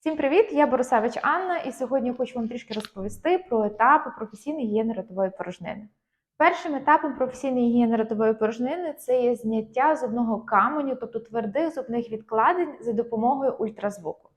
Всім привіт! Я Борисевич Анна, і сьогодні хочу вам трішки розповісти про етапи професійної гігієни ротової порожнини. Першим етапом професійної гігієни ротової порожнини це є зняття зубного каменю, тобто твердих зубних відкладень за допомогою ультразвуку.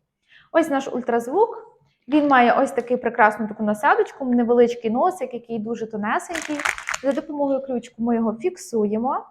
Ось наш ультразвук. Він має ось такий прекрасну таку насадочку, невеличкий носик, який дуже тонесенький. За допомогою ключку ми його фіксуємо.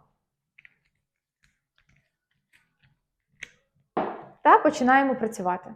Та починаємо працювати.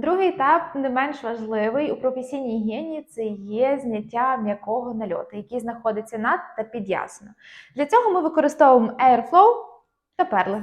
Другий етап не менш важливий у професійній гігієні це є зняття м'якого нальоту, який знаходиться над та під ясно. Для цього ми використовуємо Airflow та перли.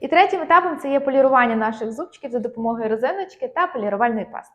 І третім етапом це є полірування наших зубчиків за допомогою резиночки та полірувальної пасти.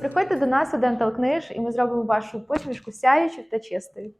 Приходьте до нас у Dental Книж, і ми зробимо вашу посмішку сяючу та чистою.